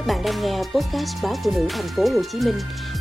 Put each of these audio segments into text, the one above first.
Các bạn đang nghe podcast báo phụ nữ thành phố Hồ Chí Minh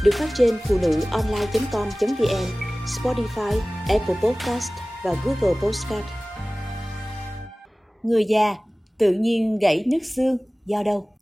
được phát trên phụ nữ online.com.vn, Spotify, Apple Podcast và Google Podcast. Người già tự nhiên gãy nứt xương do đâu?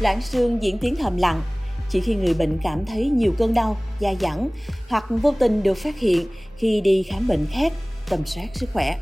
Loãng xương diễn tiến thầm lặng chỉ khi người bệnh cảm thấy nhiều cơn đau, da dẳng hoặc vô tình được phát hiện khi đi khám bệnh khác, tầm soát sức khỏe.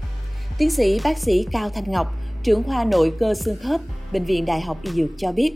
Tiến sĩ bác sĩ Cao Thanh Ngọc, trưởng khoa nội cơ xương khớp, Bệnh viện Đại học Y Dược cho biết,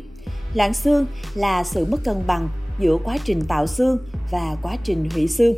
loãng xương là sự mất cân bằng giữa quá trình tạo xương và quá trình hủy xương.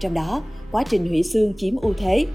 Trong đó, quá trình hủy xương chiếm ưu thế.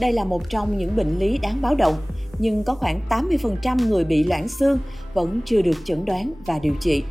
Đây là một trong những bệnh lý đáng báo động, nhưng có khoảng 80% người bị loãng xương vẫn chưa được chẩn đoán và điều trị.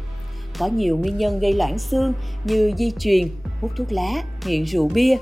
Có nhiều nguyên nhân gây loãng xương như di truyền, hút thuốc lá, nghiện rượu bia,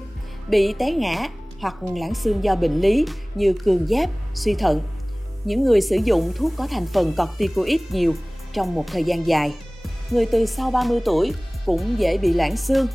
bị té ngã hoặc loãng xương do bệnh lý như cường giáp, suy thận. Những người sử dụng thuốc có thành phần corticoid nhiều trong một thời gian dài. Người từ sau 30 tuổi cũng dễ bị loãng xương.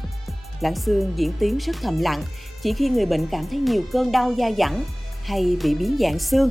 Loãng xương diễn tiến rất thầm lặng chỉ khi người bệnh cảm thấy nhiều cơn đau da dẳng hay bị biến dạng xương,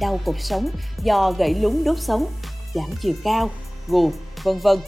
đau cột sống do gãy lún đốt sống, giảm chiều cao, gù, vân vân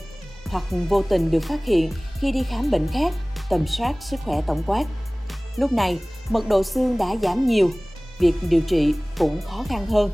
hoặc vô tình được phát hiện khi đi khám bệnh khác, tầm soát sức khỏe tổng quát. Lúc này, mật độ xương đã giảm nhiều, việc điều trị cũng khó khăn hơn.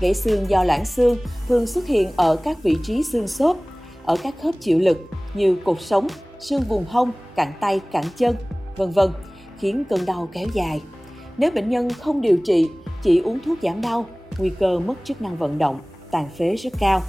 Gãy xương do loãng xương thường xuất hiện ở các vị trí xương xốp, ở các khớp chịu lực như cột sống, xương vùng hông, cẳng tay, cẳng chân, vân vân, khiến cơn đau kéo dài. Nếu bệnh nhân không điều trị, chỉ uống thuốc giảm đau, nguy cơ mất chức năng vận động, tàn phế rất cao.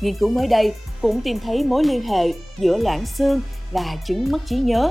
Nghiên cứu mới đây cũng tìm thấy mối liên hệ giữa loãng xương và chứng mất trí nhớ,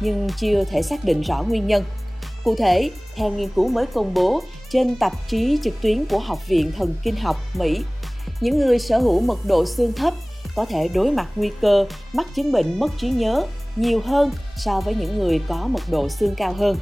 nhưng chưa thể xác định rõ nguyên nhân. Cụ thể, theo nghiên cứu mới công bố trên tạp chí trực tuyến của Học viện Thần Kinh học Mỹ, những người sở hữu mật độ xương thấp có thể đối mặt nguy cơ mắc chứng bệnh mất trí nhớ nhiều hơn so với những người có mật độ xương cao hơn.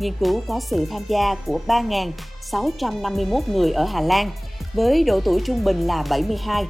Nghiên cứu có sự tham gia của 3.651 người ở Hà Lan với độ tuổi trung bình là 72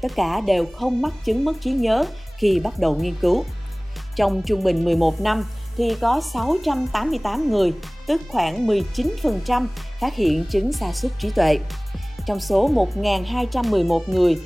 tất cả đều không mắc chứng mất trí nhớ khi bắt đầu nghiên cứu. Trong trung bình 11 năm thì có 688 người, tức khoảng 19% phát hiện chứng sa sút trí tuệ. Trong số 1.211 người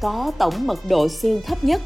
có tổng mật độ xương thấp nhất,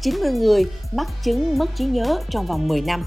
90 người mắc chứng mất trí nhớ trong vòng 10 năm.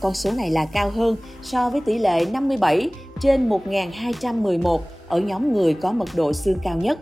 Con số này là cao hơn so với tỷ lệ 57 trên 1.211 ở nhóm người có mật độ xương cao nhất.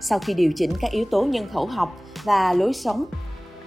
Sau khi điều chỉnh các yếu tố nhân khẩu học và lối sống,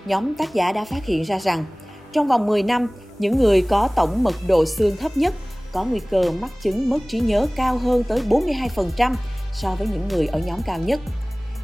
nhóm tác giả đã phát hiện ra rằng trong vòng 10 năm, những người có tổng mật độ xương thấp nhất có nguy cơ mắc chứng mất trí nhớ cao hơn tới 42% so với những người ở nhóm cao nhất.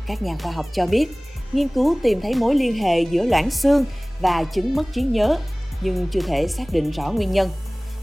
Các nhà khoa học cho biết, nghiên cứu tìm thấy mối liên hệ giữa loãng xương và chứng mất trí nhớ, nhưng chưa thể xác định rõ nguyên nhân.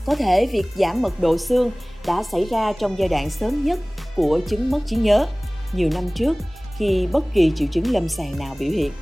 Có thể việc giảm mật độ xương đã xảy ra trong giai đoạn sớm nhất của chứng mất trí nhớ, nhiều năm trước khi bất kỳ triệu chứng lâm sàng nào biểu hiện.